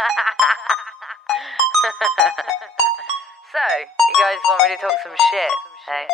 so, you guys want me to talk some shit, hey?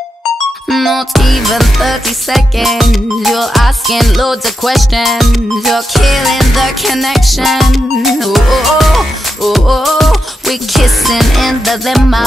Not even 30 seconds. You're asking loads of questions. You're killing the connection. Ooh, ooh, ooh, ooh. We kissing in the limo.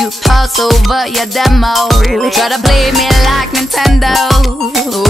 You pass over your demo. Try to play me like Nintendo. Ooh, ooh,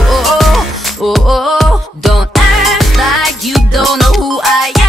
ooh, ooh. Don't act like you don't know who I am.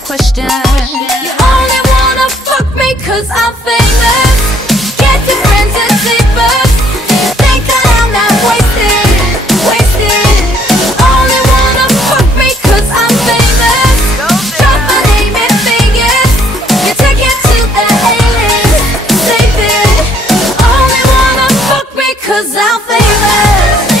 Cause I'm famous.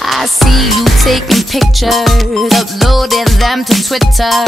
I see you taking pictures, uploading them to Twitter.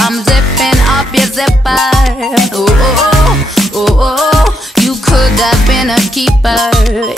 I'm zipping up your zipper. Ooh, ooh, ooh, ooh. You could have been a keeper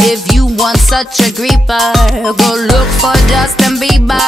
if you want such a creeper. Go look for Justin Bieber.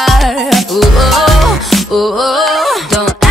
Ooh, oh, ooh, ooh, ooh. Don't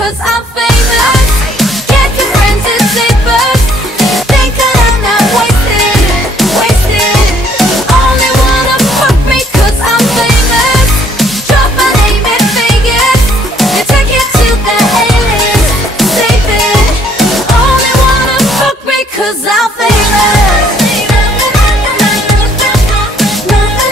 cause I'm famous.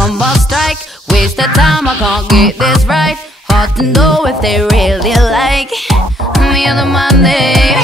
One more strike, waste of time, I can't get this right. Hard to know if they really like me on the Monday.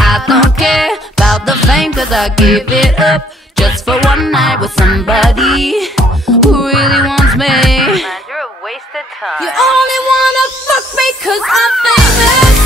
I don't care about the fame, cause I give it up just for one night with somebody who really wants me. Man, you're a waste of time. You only wanna fuck me cause I'm famous.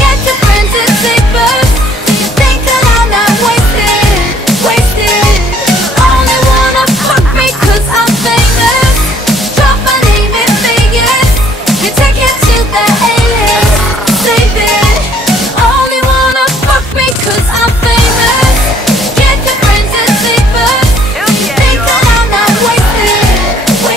Get your friends and sleepers. You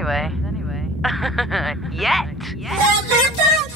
anyway. Yet. Yet.